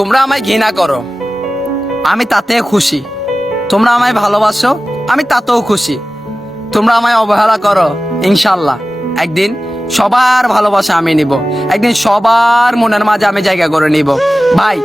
তোমরা আমায় ঘৃণা করো। আমি তাতে খুশি। তোমরা আমায় ভালোবাসো, আমি তাতেও খুশি। তোমরা আমায় অবহেলা করো ইনশাল্লাহ একদিন সবার ভালোবাসা আমি নিব। একদিন সবার মনের মাঝে আমি জায়গা করে নিব। ভাই,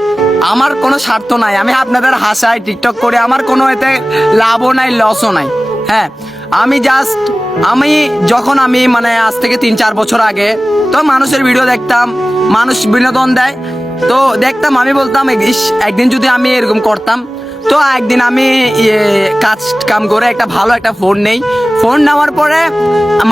আমার কোনো স্বার্থ নাই। আমি আপনাদের হাসাই টিকটক করে আমার কোনো এতে লাভও নাই লসও নাই। হ্যাঁ আমি জাস্ট আমি যখন আমি মানে আজ থেকে তিন চার বছর আগে, তো মানুষের ভিডিও দেখতাম, মানুষ বিনোদন দেয় তো দেখতাম, আমি বলতাম ইস, একদিন যদি আমি এরকম করতাম। তো একদিন আমি কাজ কাম করে একটা ভালো একটা ফোন নেই। ফোন নেওয়ার পরে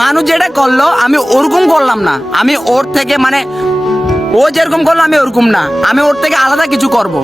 মানুষ যেটা করল, আমি ওরকম করলাম না। আমি ওর থেকে মানে ও যেরকম করল, আমি ওরকম না। আমি ওর থেকে আলাদা কিছু করব।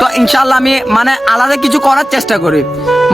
তো ইনশাল্লাহ আমি মানে আলাদা কিছু করার চেষ্টা করি।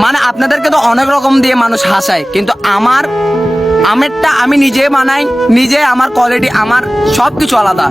মানে আপনাদেরকে তো অনেক রকম দিয়ে মানুষ হাসায়, কিন্তু আমার আমেরটা আমি নিজে বানাই, নিজে আমার কোয়ালিটি আমার সব কিছু আলাদা।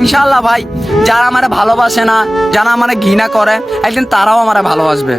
ইনশাল্লাহ ভাই, যারা আমার ভালোবাসে না, যারা আমার ঘৃণা করে, একদিন তারাও আমার ভালোবাসবে।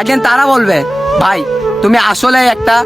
একদিন তারা বলবে, ভাই, তুমি আসলে একটা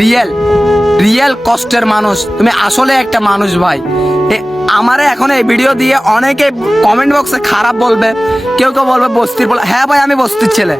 রিয়েল রিয়েল কষ্টের মানুষ, তুমি আসলে একটা মানুষ ভাই। আমারে এখন এই ভিডিও দিয়ে অনেকে কমেন্ট বক্সে খারাপ বলবে, কেউ কেউ বলবে, বস্তির বলে হ্যাঁ ভাই, আমি বস্তির ছেলে।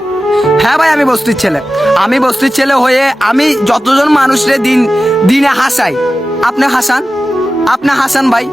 হ্যাঁ ভাই, আমি বস্তির ছেলে। আমি বস্তির ছেলে হয়ে আমি যতজন মানুষরে দিন, দিনে হাসাই। আপনি হাসান? আপনি হাসান ভাই।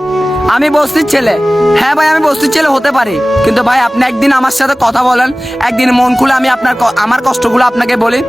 আমি বস্তির ছেলে। হ্যাঁ ভাই, আমি বস্তির ছেলে হতে পারি। কিন্তু ভাই, আপনি একদিন আমার সাথে কথা বলেন। একদিন মন খুলে আমি আপনার আমার কষ্টগুলো আপনাকে বলি।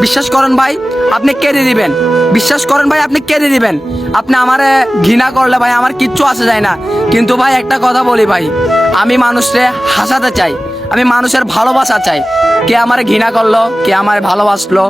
বিশ্বাস করেন ভাই, আপনি কেড়ে দিবেন বিশ্বাস করেন ভাই, আপনি কেড়ে দিবেন আপনি আমারে ঘৃণা করলে ভাই, আমার কিচ্ছু আসে যায় না। কিন্তু ভাই, একটা কথা বলি ভাই, আমি মানুষরে হাসাতে চাই। আমি মানুষের ভালোবাসা চাই। কে আমারে ঘৃণা করল, কে আমার ভালোবাসলো,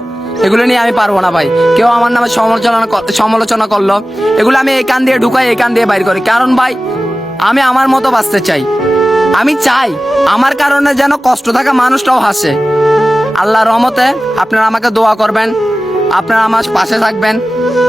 এগুলো নিয়ে আমি পারব না ভাই। কেউ আমার নামে সমালোচনা সমালোচনা করল, এগুলো আমি এই কান দিয়ে ঢুকাই, এই কান দিয়ে বাইর করি। কারণ ভাই, আমি আমার মতো বাঁচতে চাই। আমি চাই, আমার কারণে যেন কষ্ট থাকা মানুষটাও হাসে। আল্লাহ রহমতে আপনারা আমাকে দোয়া করবেন, আপনারা আমার পাশে থাকবেন।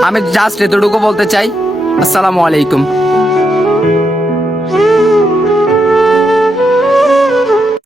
আমি জাস্ট এতটুকু বলতে চাই। আসসালামু আলাইকুম।